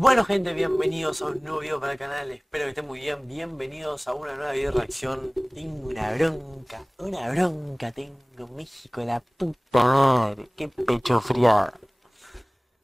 Bueno gente, bienvenidos a un nuevo video para el canal, espero que estén muy bien, bienvenidos a una nueva video reacción. Tengo una bronca, una bronca tengo, México, la puta madre, qué pecho fría.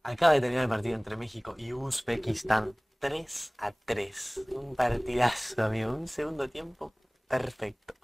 Acaba de terminar el partido entre México y Uzbekistán. 3 a 3, un partidazo amigo, un segundo tiempo perfecto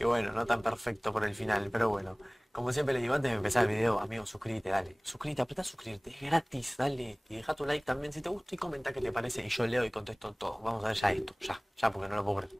Que bueno, no tan perfecto por el final, pero bueno como siempre les digo antes de empezar el video, amigo, suscríbete, dale. Suscríbete, apretá suscribirte, es gratis, dale. Y deja tu like también si te gusta y comenta qué te parece. Y yo leo y contesto todo. Vamos a ver ya esto, ya, ya, porque no lo puedo creer.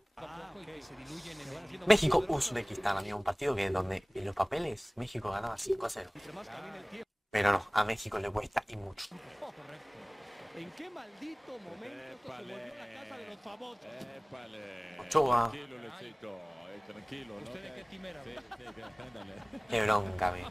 México, Uzbekistán, amigo, un partido que donde en los papeles México ganaba 5 a 0. Pero no, a México le cuesta y mucho. ¿En qué maldito momento se volvió la casa de los famosos? Ochoa. tranquilo, ¿no? ¿Usted de qué team era? Sí, sí, ándale. Qué bronca, amigo.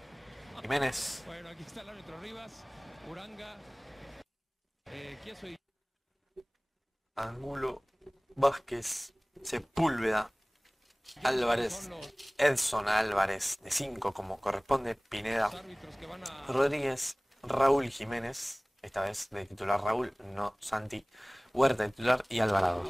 Jiménez. Bueno, aquí está el árbitro Rivas, Uranga, eh, y Angulo, Vázquez, Sepúlveda, Álvarez, Edson Álvarez de 5 como corresponde, Pineda. Rodríguez, Raúl Jiménez, esta vez de titular Raúl, no Santi, Huerta de titular y Alvarado.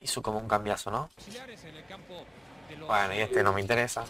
Hizo como un cambiazo, ¿no? Bueno, y este no me interesa.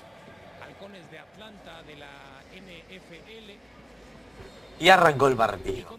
Y arrancó el partido.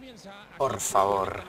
Por favor.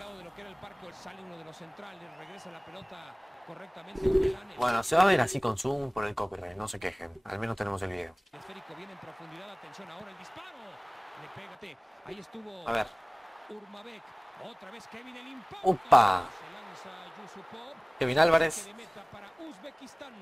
Bueno, se va a ver así con zoom por el copyright, no se quejen. Al menos tenemos el video. A ver. Urmabek. Otra vez Kevin el impacto. ¡Upa! Kevin Que Álvarez, de Uzbekistán.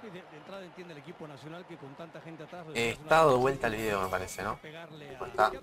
Sí, de, de entrada entiende el equipo nacional que con tanta gente atrás... es una está dado cosa vuelta el de video me parece, ¿no? Está. de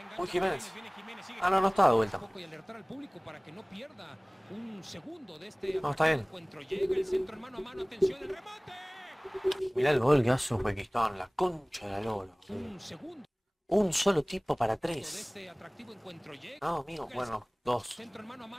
Jiménez. Uy, Ah, no, no está dado vuelta. al de este No, está bien. Mirá el gol que hace Uzbekistán, la concha de la lora. Un segundo Un solo tipo para tres. este No, amigo, bueno, dos.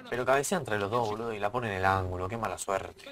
Pero cabecea entre los dos, boludo, y la pone en el ángulo, qué mala suerte.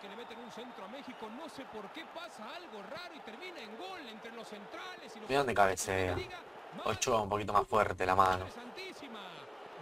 Que le meten un centro a México, no sé por qué pasa algo raro y termina en gol entre los centrales y los Mirá dónde cabecea. Ochoa un poquito más fuerte la mano.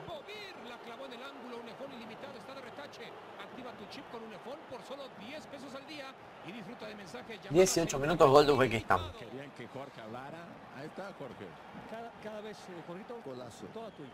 Interesantísima. Bovir la clavó en el ángulo, un efón ilimitado, está de retache. Activa tu chip con un efón por solo 10 pesos al día y disfruta de mensajes. llamadas 18 e minutos, gol de Uzbekistán. Querían que Jorge hablara. Ahí está Jorge. Cada, cada vez, eh, Jorgito, Golazo. toda tuya.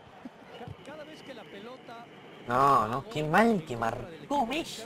Ca- cada vez que la pelota... No, no, qué mal que marcó Messi.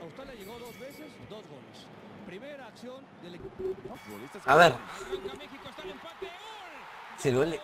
Australia llegó dos veces, dos goles. Primera acción del equipo. Futbolistas A ver, Arranca México, está el empate, gol. es el gol de...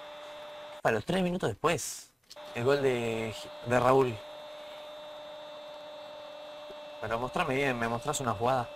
Para los 3 minutos después. El gol de, de Raúl. Pero mostrame bien, me mostrás una jugada.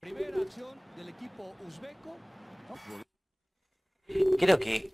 Primera acción del equipo uzbeco. Creo que...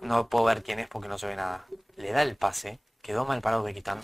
No puedo ver quién es porque no se ve nada. Le da el pase, quedó mal parado Uzbekistán.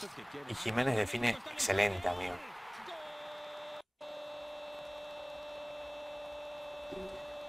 Y Jiménez define excelente, amigo.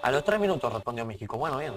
A los 3 minutos respondió México. Bueno, bien.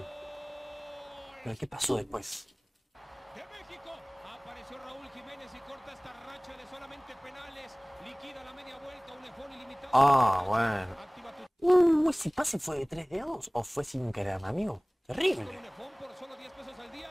Pero ¿qué pasó después? de México. Apareció Raúl Jiménez y corta esta racha de solamente penales. Liquida la media vuelta, un efón ilimitado. Ah, bueno. Uh, ese pase fue de 3 dedos o fue sin querer, amigo. Terrible. un efón por solo 10 pesos al día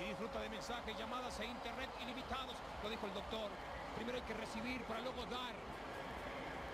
y disfruta de mensajes, llamadas internet ilimitados. Lo dijo el doctor. Primero hay que recibir para luego dar.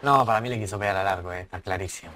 No, para mí le quiso pegar al largo, eh. está clarísimo.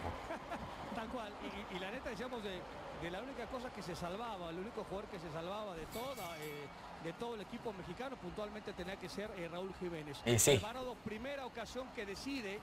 Tal cual. Y, y- y la neta decíamos de, de la única cosa que se salvaba, el único jugador que se salvaba de toda, eh, de todo el equipo mexicano, puntualmente tenía que ser eh, Raúl Jiménez. Y sí. Alvarado, primera ocasión que decide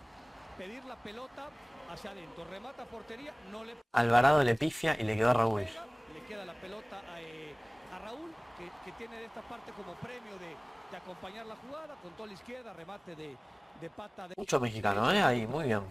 pedir la pelota hacia adentro. Remata portería, no le Alvarado le pifia y le quedó a Raúl. le queda la pelota a, eh, a Raúl, que, que tiene de esta parte como premio de, de acompañar la jugada, con toda la izquierda, remate de, de pata de... Mucho mexicano, eh. Ahí, muy bien.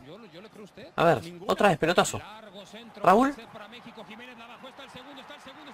A ver, otra vez pelotazo. Raúl.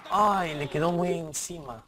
Ay, le quedó muy encima.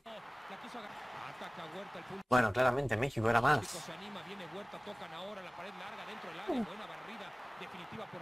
Bueno, claramente México era más.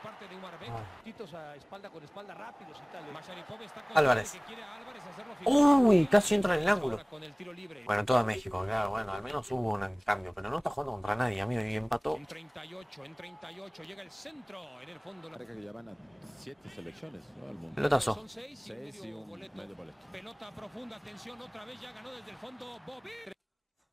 Parte de Umar Bek. Ay. Titos a espalda con espalda rápidos y tal. Masharipov está Álvarez. que quiere a Álvarez hacerlo Uy, casi entra en el ángulo. Con el tiro libre. Bueno, todo México, claro, bueno, al menos hubo un cambio, pero no está jugando contra nadie, amigo, y empató. En 38, en 38 llega el centro, en el fondo. La... Parece que ya van a siete selecciones ¿no? al mundo. Pelotazo. Son y un boleto. medio boleto. Pelota profunda, atención, otra vez ya ganó desde el fondo Bobby.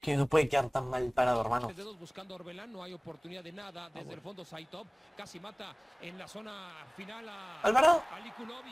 Que no puede quedar tan mal parado, hermano. Buscando a Orbelán, no hay oportunidad de nada. Ah, Desde el fondo Saitov casi mata en la zona final a ¿Alvarado?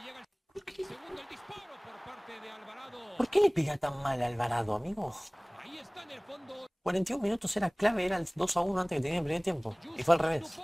Llega el segundo el disparo por parte de Alvarado. ¿Por qué le pega tan mal a Alvarado, amigo? Ahí está en el fondo 41 minutos era clave, era el 2 a 1 antes que tenía el primer tiempo. Y fue al revés.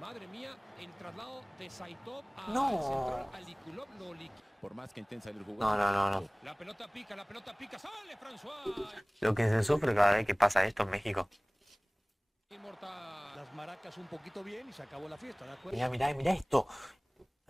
Madre mía, el traslado de Saitov a No. central Ali Kulov lo liquida. Por más que intenta salir No, jugando. no, no, no. La pelota pica, la pelota pica, sale François. Lo que se sufre cada vez que pasa esto en México. Inmortal. Las maracas un poquito bien y se acabó la fiesta, ¿de acuerdo? Mirá, mirá, mirá esto.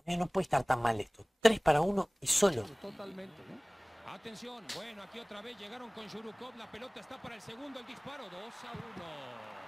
No puede estar tan mal esto. 3 para 1 y solo. Totalmente, ¿no? Atención, bueno, aquí otra vez llegaron con Shurukov, la pelota está para el segundo, el disparo, 2 a 1.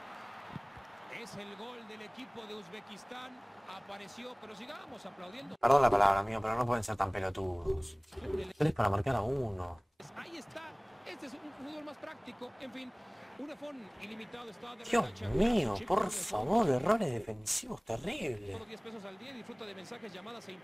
Es el gol del equipo de Uzbekistán, apareció, pero sigamos aplaudiendo. Perdón la palabra, amigo, pero no pueden ser tan pelotudos. 3 para marcar a uno. Ahí está, este es un fútbol más práctico, en fin, un afón ilimitado está de Dios mío, por favor, errores defensivos terribles. Solo 10 pesos al día, disfruta de mensajes, llamadas e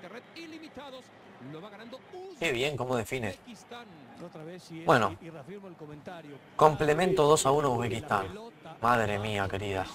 Qué bien, cómo define. Bueno. Complemento 2 a 1 La Uzbekistán. Madre mía, querida.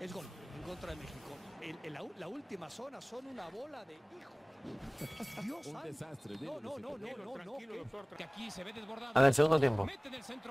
Es gol en contra de México. El- el- la, la última zona son una bola de hijo. Dios Un desastre. No, no, no, no, no, no. ¿qué? Que aquí se ve desbordado. A ver, segundo tiempo.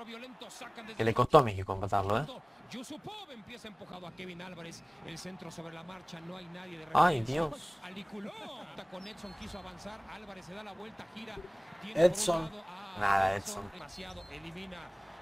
Violento, Que le costó a México empatarlo, ¿eh? Yusupov empieza empujado a Kevin Álvarez. El centro sobre la marcha, no hay nadie de Ay. Dios. Aliculó. Con Edson quiso avanzar. Álvarez se da la vuelta, gira. Tiene por un Edson. Nada, Edson. Demasiado. Elimina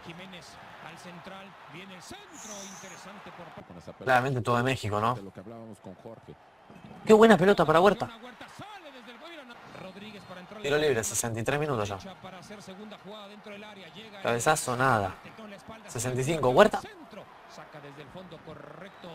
Jiménez al central. Viene el centro. Interesante por. Claramente todo de México, ¿no? De lo que hablábamos con Jorge. Qué buena pelota para Huerta. Tiro libre, 63 minutos ya. Cabezazo, nada. con la espalda. 65, Huerta. Centro. Saca desde el fondo correcto.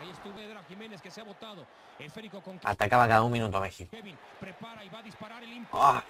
Ahí estuvo Edra Jiménez que se ha botado. Esférico con Atacaba cada un minuto a México. Ah.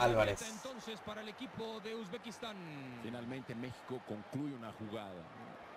Álvarez. entonces para el equipo de Uzbekistán. Finalmente México concluye una jugada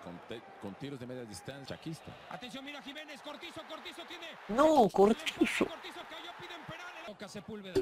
con, con tiros de media distancia. Chaquista. Atención, mira Jiménez. Cortizo, Cortizo tiene. No, Cortizo. Cortizo cayó, piden penal. Toca Sepúlveda.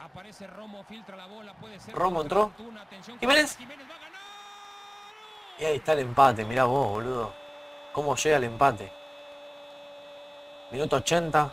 Aparece Romo, filtra la bola, puede ser. Romo entró. Atención, Jiménez. Jiménez va a ganar. Y ahí está el empate, mirá vos, boludo. ¿Cómo llega el empate? Minuto 80.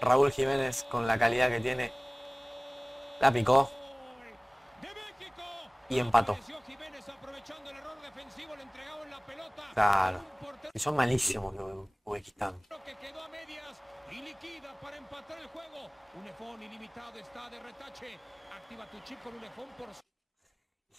Raúl Jiménez con la calidad que tiene. La picó y empató. Claro. Y son malísimos los Uzbekistán.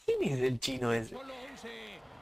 ¿Quién es el chino ese? solo 11,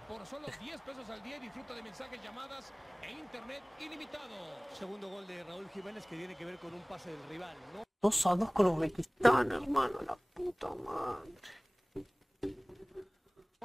por solo 10 pesos al día y disfruta de mensajes, llamadas e internet ilimitado. Segundo gol de Raúl Jiménez que tiene que ver con un pase del rival, ¿no? 2 a 2 con Uzbekistán, hermano. La puta madre.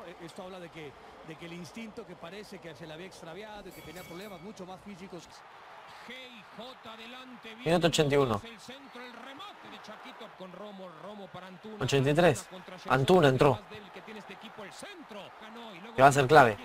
Eh, Esto habla de que, de que el instinto que parece que se le había extraviado y que tenía problemas mucho más físicos. Minuto 81. El centro, el remate de Chaquito con Romo, Romo para Antuna. 83. Contra Antuna entró. Que va a ser clave.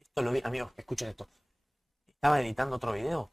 Esto lo vi, amigos, escuchen esto. Estaba editando otro video.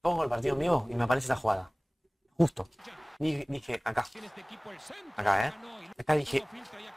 Pongo el partido en vivo y me aparece esta jugada. Justo. Dije, dije, acá. Este. Acá, ¿eh? Acá dije,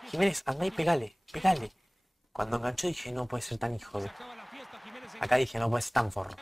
Jiménez, anda y pegale, pegale. Cuando enganchó dije, no puede ser tan hijo de... Acá dije, no puede ser tan forro.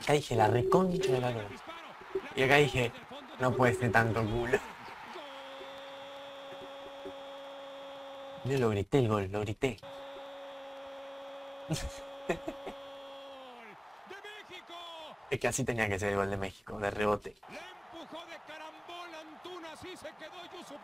Acá dije, la reconcha de la disparo. Y acá dije, no puede ser tanto culo. Yo lo grité el gol, lo grité. Es que así tenía que ser el gol de México, de rebote.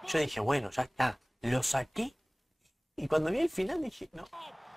Yo dije, bueno, ya está. Lo saqué. Y cuando vi el final dije, no.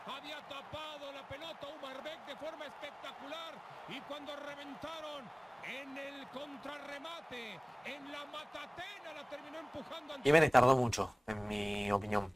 Había tapado la pelota Umarbek de forma espectacular y cuando reventaron en el contrarremate, en la matatena la terminó empujando Jiménez tardó mucho, en mi opinión.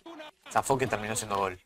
Zafó que terminó siendo gol.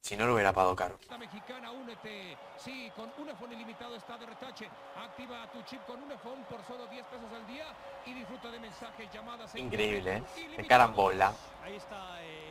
Si no lo hubiera pagado caro. La mexicana, únete. Sí, con un iPhone ilimitado está de retache. Activa tu chip con un iPhone por solo 10 pesos al día y disfruta de mensajes, llamadas e Increíble, ¿eh? De carambola. Ahí está eh.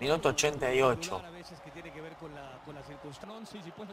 Minuto Un 88. celular A veces que tiene que ver con la, con la circunstancia. Sí, sí, pues,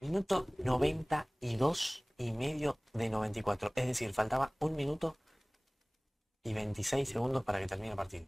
Minuto 92 y medio de 94. Es decir, faltaba un minuto y 26 segundos para que termine el partido.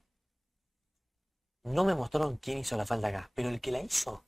No me mostraron quién hizo la falta acá, pero el que la hizo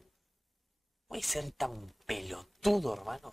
puede ser tan pelotudo, hermano.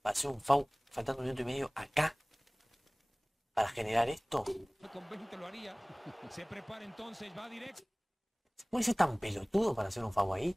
Para hacer un foul faltando un minuto y medio acá. Para generar esto. con 20 lo haría. Se prepara entonces, va directo. ¿Puede ser tan pelotudo para hacer un foul ahí?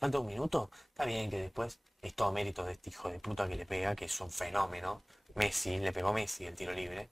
Falta un minuto. Está bien que después es todo mérito de este hijo de puta que le pega, que es un fenómeno. Messi, le pegó Messi el tiro libre.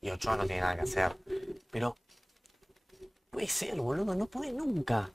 Y Ochoa no tiene nada que hacer. Pero puede ser, boludo, no puede nunca.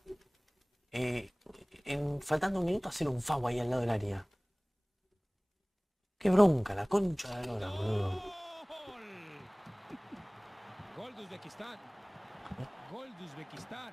Eh, en, faltando un minuto hacer un foul ahí al lado del área. Qué bronca, la concha de la lora, boludo. Gol. De Uzbekistán. Gol de Uzbekistán.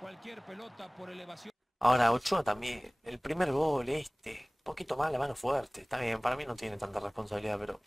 Cualquier pelota por elevación. Ahora, Ochoa también, el primer gol este, poquito más la mano fuerte, está bien, para mí no tiene tanta responsabilidad, pero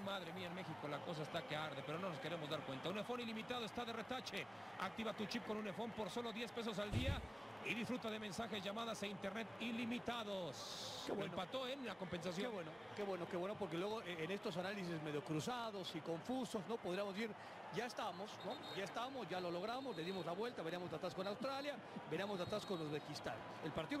Madre mía, en México la cosa está que arde, pero no nos queremos dar cuenta. Un iPhone ilimitado está de retache. Activa tu chip con un iPhone por solo 10 pesos al día y disfruta de mensajes, llamadas e internet ilimitados. Qué bueno. Empató en la Qué compensación. bueno, qué bueno, qué bueno, porque luego eh, en estos análisis medio cruzados y confusos, ¿no? Podríamos decir, ya estamos, ¿no? Ya estamos, ya lo logramos, le dimos la vuelta, veníamos de atrás con Australia, veníamos de atrás con Uzbekistán. El partido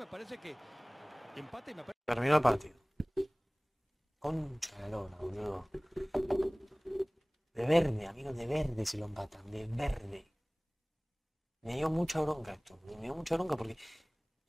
me parece que empate y me parece terminó el partido. Concha la lora, boludo. De verde, amigos, de verde se lo empatan, de verde. Me dio mucha bronca esto, me dio mucha bronca porque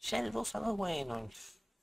ya el 2 a 2, bueno,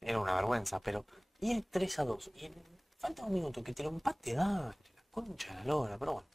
era una vergüenza, pero y el 3 a 2, y en, falta un minuto que te lo empate, dale, la concha la lora, pero bueno.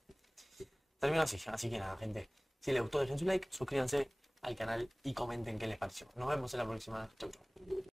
Terminó así, así que nada, gente. Si les gustó, dejen su like, suscríbanse al canal y comenten qué les pareció. Nos vemos en la próxima. Chau, chau.